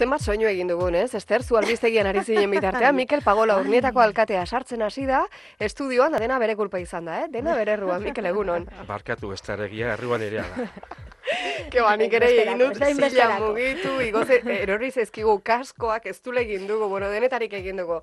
Zenbat soinu egin dugun, ez? Ester, zu albistegian ari zinen bitartean, Mikel Pagola urnietako alkatea sartzen hasi da, estudioan, da dena bere kulpa izan da, eh? Dena bere erruan, Mikel egunon. Barkatu, ez da egia, erruan ere da. Ke ba, nik ere egin dut, Ez da zila mugitu, igoze, erorri zezkigu kaskoak, ez dugu, bueno, denetarik egin dugu.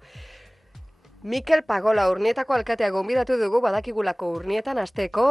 Mikel Pagola urnietako alkatea gonbidatu dugu badakigulako urnietan asteko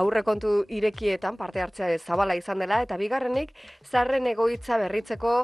aurrekontu irekietan parte hartzea zabala izan dela eta bigarrenik zarren egoitza berritzeko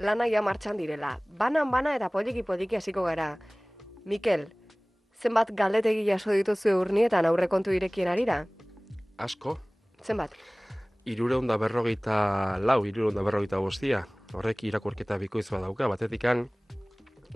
lana ja martxan direla. Banan bana eta poliki poliki hasiko gara. Mikel, zenbat galdetegi jaso dituzu urnietan aurrekontu irekien arira? Asko, Zenbat? irureun da berrogeita lau, irureun da berrogeita bostia. Horrek irakurketa bikoiz bat dauka, batetikan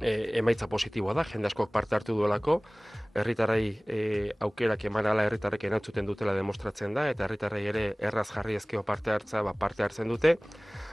e, emaitza positiboa da, jende askok parte hartu duelako, herritarrei e, aukerak eman ala herritarrek erantzuten dutela demostratzen da, eta herritarrei ere erraz jarri ezkeo parte hartza ba, parte hartzen dute,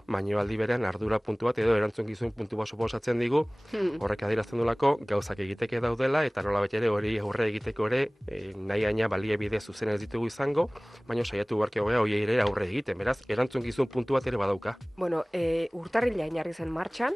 baino aldi berean ardura puntu bat edo erantzun puntu bat suposatzen digu, Hmm. horrek adierazten duelako gauzak egiteke daudela eta nola ere hori aurre egiteko ere e, nahi aina baliabide zuzen ez ditugu izango, baina saiatu beharke hobea hori ere aurre egiten, beraz, erantzun puntu bat ere badauka, Bueno, e, urtarrila inarri zen martxan,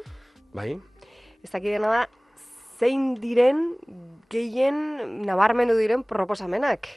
bai? Ez dakidena da, zein diren gehien nabarmendu diren proposamenak.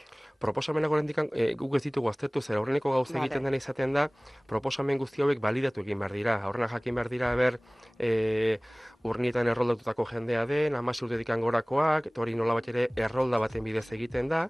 Proposamenak oraindik e, guk ez ditugu aztertu zer aurreneko gauza Vale. egiten dena izaten da proposamen guzti hauek balidatu egin behar dira. Aurrena jakin behar dira ber e, urnietan erroldatutako jendea den, amasi urtetik gorakoak, eta hori nola ere errolda baten bidez egiten da.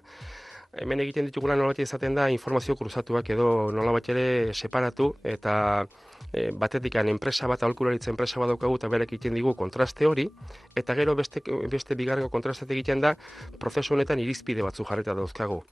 Hemen egiten ditugula nola izaten da informazio kruzatuak edo nola ere separatu eta e, batetik enpresa bat, aholkularitza enpresa bat daukagu eta berek egiten digu kontraste hori, eta gero beste, beste bigarrengo kontrastet egiten da prozesu honetan irizpide batzu jarreta dauzkagu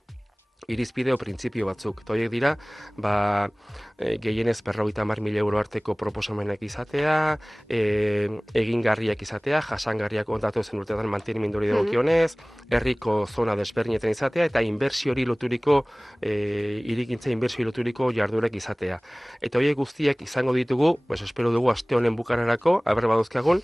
irizpide o printzipio batzuk. Eta horiek dira, ba, e, gehienez berrogeita mar mila euro arteko proposamenak izatea, e, egingarriak izatea, jasangarriak ondatu zen urteetan mantenimendu hori dagokionez, herriko zona desberdinetan izatea, eta inbertsiori loturiko, e, irikintza inbertsiori loturiko jardurek izatea. Eta horiek guztiak izango ditugu, pues, espero dugu aste honen bukararako, aber baduzkagun,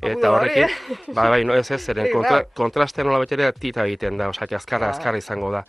eta Hori, horrekin, ba, bai, no ez ez, zeren Bai, kontra, bai. kontrastea nola betere tita egiten da, osea, azkarra, Ba. azkarra izango da.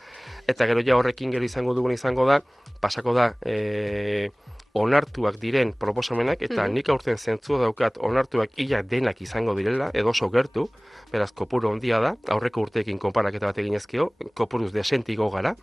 Eta gero ja horrekin gero izango dugun izango da, pasako da, e, onartuak diren proposamenak, eta Mhm. nik aurten zentzua daukat onartuak ia denak izango direla, edo oso gertu, beraz, kopuru handia da, aurreko urteekin konparaketa bat eginezkeo, kopuruz desentigo gara,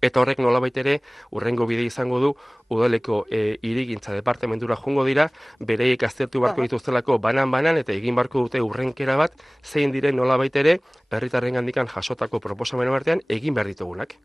Eta horrek nolabait ere urrengo bide izango du udaleko e, irigintza departamentura jungo dira, bereiek aztertu barko dituztelako banan-banan eta egin barko dute urrenkera bat, zein diren nolabait ere herritarren gandikan jasotako proposamen artean egin behar ditugunak.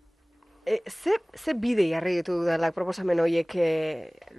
E, ze, ze bide jarri ditu dudalak proposamen horiek e,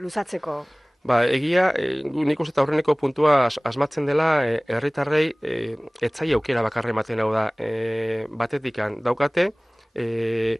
luzatzeko? Ba, egia, e, nik uste aurreneko puntua as- asmatzen dela e, herritarrei e, etzai aukera bakarra ematen hau da. E, batetikan daukate, e,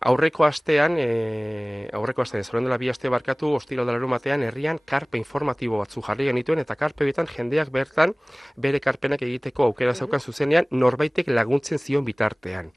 aurreko astean, e, aurreko astean, zoren dela bi aste barkatu, ostira da batean, herrian karpe informatibo batzu jarri genituen, eta karpe bitan jendeak bertan bere karpenak egiteko aukera zeukan zuzenean, norbaitek laguntzen zion bitartean.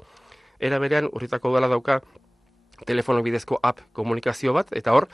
Era berean, urritako dela dauka telefono bidezko app komunikazio bat, eta hor,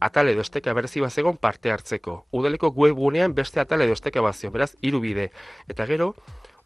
atal edo esteka berezi bat zegoen parte hartzeko. Udaleko webgunean beste atal edo esteka bat zion, beraz, hiru bide. Eta gero,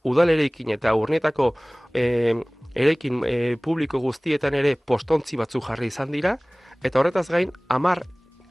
udal ereikin eta urnietako e, eraikin e, publiko guztietan ere postontzi batzu jarri izan dira, eta horretaz gain, amar,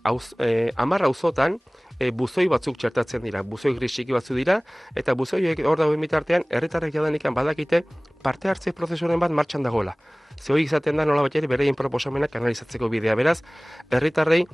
auz, e, amar auzotan e, buzoi batzuk txertatzen dira, buzoi grisiki batzu dira, eta buzoiek hor dagoen bitartean, herritarrek jadanikan badakite parte hartze prozesuren bat martxan dagoela. Ze hori izaten da nola bat ere bereien proposamenak analizatzeko bidea. Beraz, herritarrei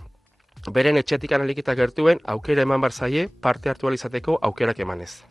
beren etxetik analikita gertuen aukera eman bar zaie parte hartu ahal izateko aukerak emanez.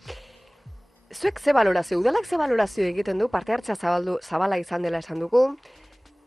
Zuek ze balorazio, udalak ze balorazio egiten du, parte hartzea zabaldu, zabala izan dela esan dugu,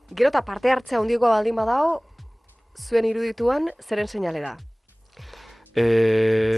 gero eta parte hartzea handiko baldin badao, zuen irudituan zeren seinale da. E,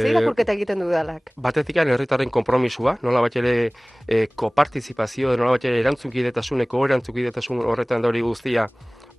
Ze irakurketa egiten du udalak? Batetikan herritarren konpromisua, nola bat ere e, kopartizipazio, nola bat ere erantzunkidetasuneko erantzunkidetasun horretan da hori guztia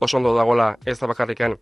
oso ondo dagola ez da bakarrikan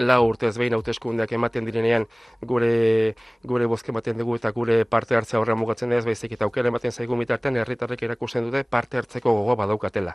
lau urtez behin hauteskundeak ematen direnean gure gure bozke ematen dugu eta gure parte hartzea horra mugatzen ez baizik eta aukera ematen zaigu bitartean herritarrek erakusten dute parte hartzeko gogoa badaukatela.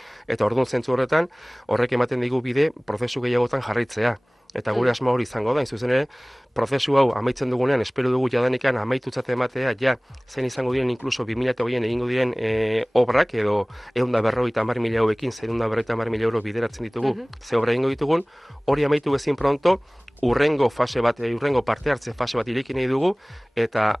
Eta orduan zentzu horretan horrek ematen digu bide prozesu gehiagotan jarraitzea. Eta gure asma hori izango da, hain zuzen ere, prozesu hau amaitzen dugunean, espero dugu jadanikan amaitutzat ematea, ja, zen izango diren inkluso 2008an egingo diren e, obrak, edo eunda berroita mar mila hauekin, berroita mar mila euro bideratzen ditugu, Mhm. ze obra egingo ditugun, hori amaitu bezin pronto, urrengo fase bat, urrengo parte hartze fase bat ireki nahi dugu, eta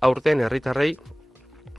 aurten herritarrei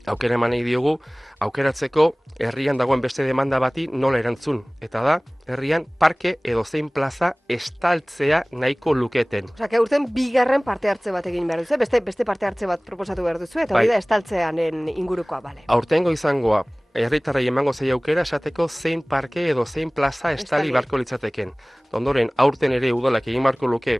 aukera eman nahi diogu, aukeratzeko herrian dagoen beste demanda bati nola erantzun. Eta da, herrian parke edo zein plaza estaltzea nahiko luketen. Osa, que urten bigarren parte hartze bat egin behar duzu, beste, beste parte hartze bat proposatu behar duzu, eta Bai. hori da estaltzeanen ingurukoa, bale. Aurtengo izangoa, herritarrei emango zei aukera esateko zein parke edo zein plaza Estali. barko litzateken. Ondoren, aurten ere udalak egin barko luke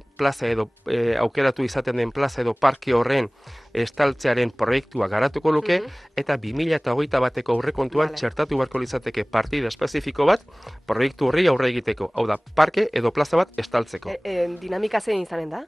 plaza edo e, aukeratu izaten den plaza edo parke horren estaltzearen proiektua garatuko luke, Mhm. eta 2008 bateko aurrekontuan Vale. txertatu beharko litzateke partida espezifiko bat proiektu horri aurre egiteko. Hau da, parke edo plaza bat estaltzeko. E, e, dinamika zein izanen da?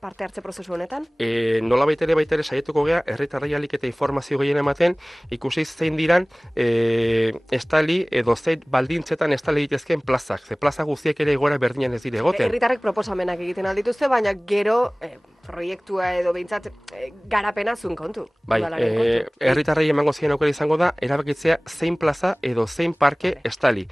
Parte hartze prozesu honetan? e, nola baitere baitere saietuko gea, herritarrei alik eta informazio gehien ematen, ikusi zein diran e, estali edo zein baldintzetan estali ditezkeen plazak. Ze plaza guztiek ere egoera berdinan ez dire egoten. Herritarrek proposamenak egiten aldituzte, baina gero e, proiektua edo behintzat e, garapena zun kontu. Bai, e, kontu. herritarrei emango zien aukera izango da, erabakitzea zein plaza edo zein parke estali.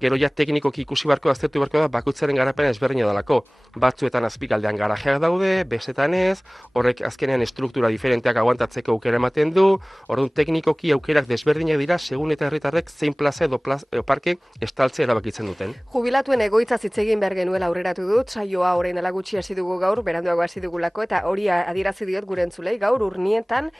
Gero ja teknikoki ikusi barko aztertu barko da, bakutzaren garapena ezberdina dalako. Batzuetan azpikaldean garajeak daude, bestetan ez, horrek azkenean estruktura diferenteak aguantatzeko aukera ematen du, orduan teknikoki aukerak desberdinak dira, segun eta herritarrek zein plaza edo, plaz, edo parke estaltzea erabakitzen duten. Jubilatuen egoitza hitz egin behar genuela aurreratu dut, saioa orain dela gutxi hasi dugu gaur, beranduago hasi dugulako, eta hori adierazi diot gure entzulei, gaur urnietan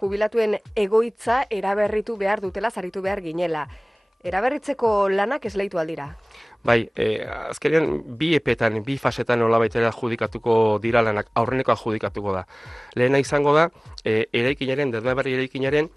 jubilatuen egoitza eraberritu behar dutela, zaritu behar ginela. Eraberritzeko lanak esleitu aldira. Bai, e, azkenean bi epetan, bi fasetan nola baitera adjudikatuko dira lanak, aurreneko adjudikatuko da. Lehena izango da, e, eraikinaren, dendaberri eraikinaren,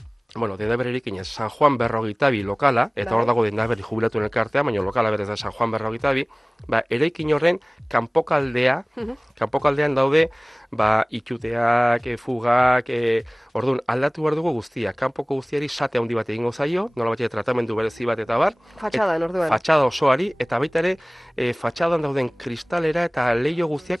bueno, dendaberri eraikinez, San Juan berrogitabi lokala, eta Bai. hor dago dendaberri jubilatuen elkartea, baina lokala berez da San Juan berrogitabi, ba, eraikin horren kanpokaldea, Mhm. kanpokaldean daude, ba, itxuteak, e, fugak, e, orduan, aldatu behar dugu guztia, kanpoko guztiari sate handi bat egingo zaio, nola baita tratamendu berezi bat eta bar, Fatxadan, orduan. fatxada osoari, eta baita ere, e, fatxadan dauden kristalera eta leio guztiak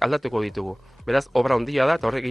aldatuko ditugu. Beraz, obra handia da, eta horrek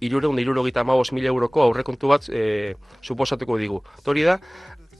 irureun irurogeita amabos mila euroko aurrekontu bat e, suposatuko digu. Hori da,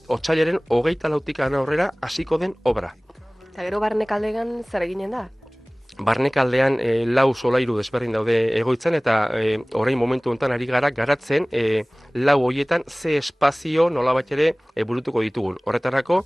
otxailaren hogeita lautik aurrera hasiko den obra. Eta gero barnek aldegan zer eginen da? Barnekaldean e, lau solairu desberdin daude egoitzan eta e, orain momentu honetan ari gara garatzen e, lau hoietan ze espazio nolabait ere e, burutuko ditugun. Horretarako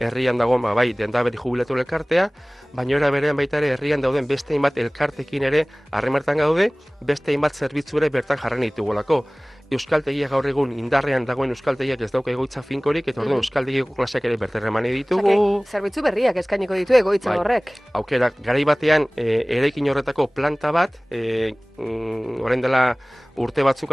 herrian dago ba, bai dendaberi jubilatu elkartea, baina era berean baita ere herrian dauden beste hainbat elkartekin ere harremartan gaude, beste hainbat zerbitzu ere bertan jarren ditugulako. Euskaltegia gaur egun indarrean dagoen euskaltegiak ez dauka egoitza finkorik, eta orduan Mhm. euskaltegiako klaseak ere berterremane ditugu. Zerbitzu berriak eskainiko ditu egoitza Bai. horrek. aukera garai batean e, eraikin horretako planta bat e, mm, orain dela urte batzuk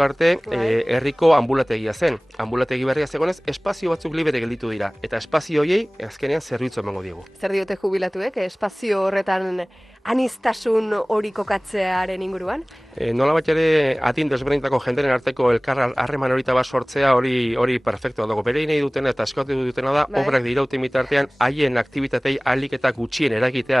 arte Bai. e, herriko ambulategia zen. Ambulategi berria zegonez espazio batzuk libre gelditu dira eta espazio hoiei azkenean zerbitzu emango diegu. Zer diote jubilatuek, espazio horretan anistasun hori kokatzearen inguruan? E, nola bat ere adin desberdintako jenderen arteko elkar harreman horita bat sortzea hori hori perfektua dago. Bere nahi dutena eta eskatu dutena da Bai. obrak dirauten bitartean haien aktivitatei ahalik eta gutxien eragitea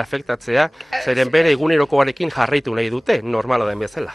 afektatzea, zeren bere egunerokoarekin jarraitu nahi dute, normala den bezala.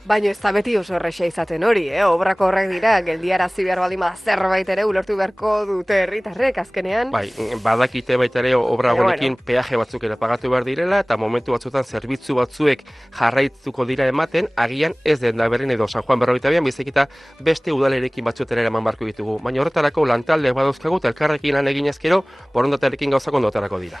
Baina ez da beti oso erresa izaten hori, eh? obrako horrek dira, geldiarazi behar baldin bada zerbait ere ulertu beharko dute herritarrek azkenean. Bai, badakite baita ere obra honekin peaje batzuk ere pagatu behar direla eta momentu batzuetan zerbitzu batzuek jarraituko dira ematen, agian ez den da berren edo San Juan berrogeita bian, bizik eta beste udalerekin batzuetara eraman barko ditugu. Baina horretarako lantaldeak badauzkagu elkarrekin lan egin ezkero, borondatearekin gauzak ondotarako dira.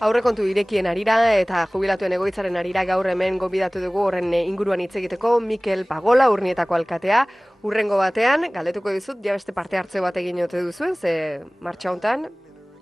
Aurrekontu irekien arira eta jubilatuen egoitzaren arira gaur hemen gonbidatu dugu horren inguruan hitz egiteko Mikel Pagola urnietako alkatea. Urrengo batean, galdetuko dizut, ja beste parte hartze bat egin ote duzuen, ze martxa hontan,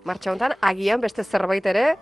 martxa hontan, agian beste zerbait ere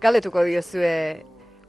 galdetuko diozue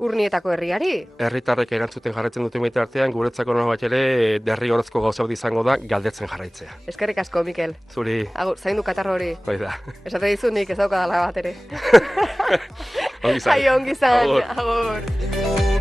urnietako herriari. Herritarrek erantzuten jarraitzen duten bitartean, guretzako nola bat ere derrigorrezko gauza bat izango da galdetzen jarraitzea. Eskerrik asko, Mikel. Zuri, Agur, zaindu katarro hori. bai da. Esate dizut nik ez daukadala bat ere. Ongi izan. Aio, ongi izan. Agur. Agur.